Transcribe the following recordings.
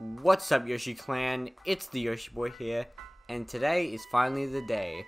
What's up Yoshi clan, it's the Yoshi boy here, and today is finally the day.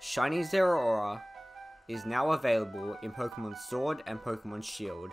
Shiny Zeraora is now available in Pokemon Sword and Pokemon Shield,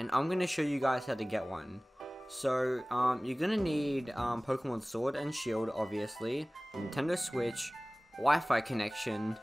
and I'm going to show you guys how to get one. So, um, you're going to need um, Pokemon Sword and Shield, obviously, Nintendo Switch, Wi-Fi connection,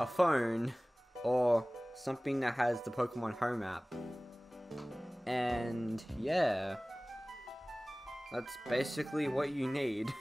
a phone, or something that has the Pokemon Home app. And, yeah. That's basically what you need.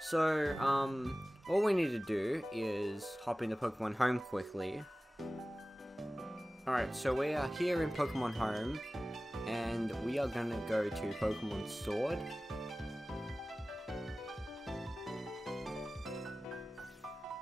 So, um, all we need to do is hop into Pokemon Home quickly. Alright, so we are here in Pokemon Home, and we are gonna go to Pokemon Sword.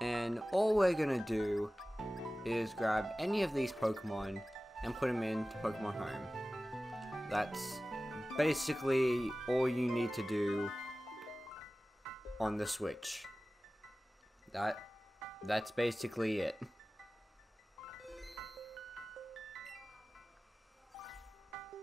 And all we're gonna do is grab any of these Pokemon and put them into Pokemon Home. That's basically all you need to do on the Switch. That that's basically it.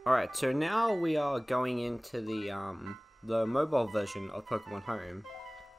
Alright, so now we are going into the um the mobile version of Pokemon Home.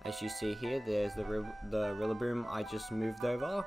As you see here, there's the the Rillaboom I just moved over.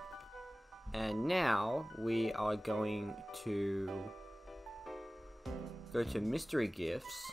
And now we are going to go to mystery gifts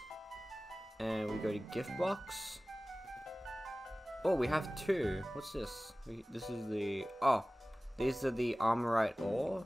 and we go to gift box. Oh we have two. What's this? We, this is the oh these are the armorite ore.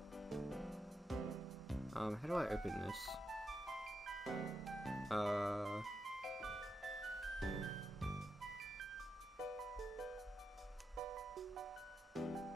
Um how do I open this? Uh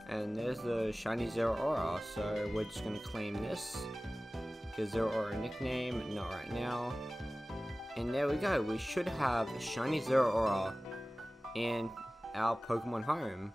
and there's the shiny Zeraora so we're just gonna claim this is there or a nickname? Not right now. And there we go. We should have a Shiny Zeraora in our Pokemon home.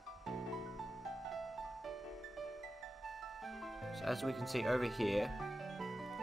So as we can see over here,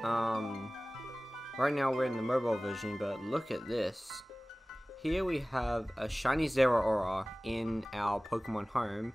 um, right now we're in the mobile version, but look at this. Here we have a Shiny Zeraora in our Pokemon home.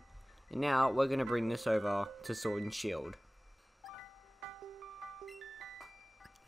And now we're going to bring this over to Sword and Shield.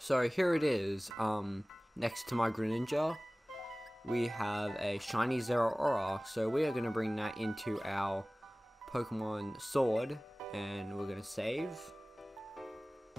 So here it is, um, next to my Greninja, we have a shiny Zeraora, so we are going to bring that into our Pokemon Sword, and we're going to save.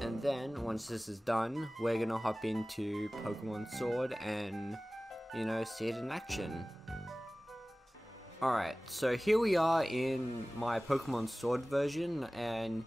And then, once this is done, we're going to hop into Pokemon Sword and, you know, see it in action. Alright, so here we are in my Pokemon Sword version, and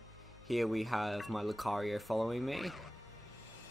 here we have my Lucario following me.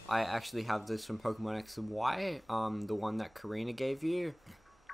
I actually have this from Pokemon X and Y, um, the one that Korrina gave you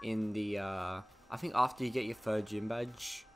in the, uh, I think after you get your third gym badge,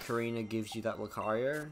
Korrina gives you that Lucario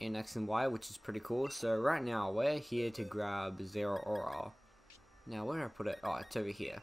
in X and Y, which is pretty cool. So right now, we're here to grab Zero Zeraora. Now, where did I put it? Oh, it's over here.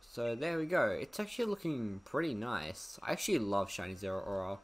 So there we go. It's actually looking pretty nice. I actually love Shiny Zero Zeraora.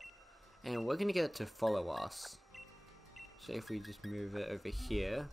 And we're going to get it to follow us. So if we just move it over here.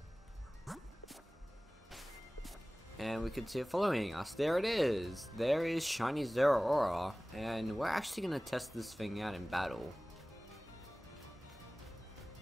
And we can see it following us. There it is. There is Shiny Zeraora. And we're actually going to test this thing out in battle.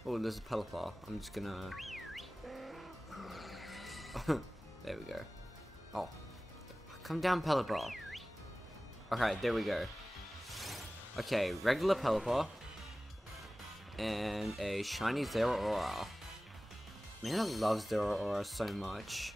Oh, there's a Pelipper. I'm just going to... there we go. Oh. Come down, Pelipper. Okay, there we go. Okay, regular Pelipper and a shiny Zeraora. Man, I love Zeraora so much.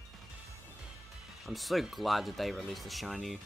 I'm so glad that they released the shiny.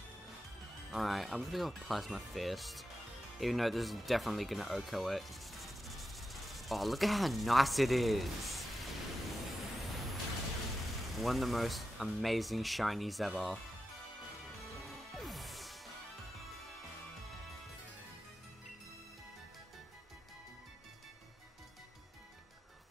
Alright, I'm gonna go Plasma Fist. Even though this is definitely gonna OHKO it. Oh, look at how nice it is. One of the most amazing shinies ever.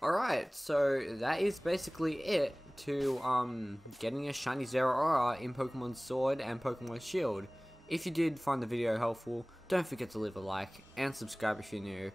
Alright, so that is basically it to um, getting a shiny Zeraora in Pokemon Sword and Pokemon Shield. If you did find the video helpful, don't forget to leave a like and subscribe if you're new.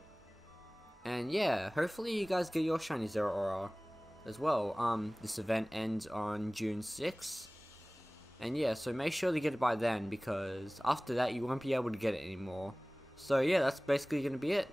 And yeah, hopefully you guys get your shiny Zeraora as well. Um, this event ends on June 6th. And yeah, so make sure to get it by then because after that you won't be able to get it anymore. So yeah, that's basically going to be it.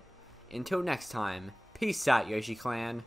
Until next time, peace out Yoshi Clan.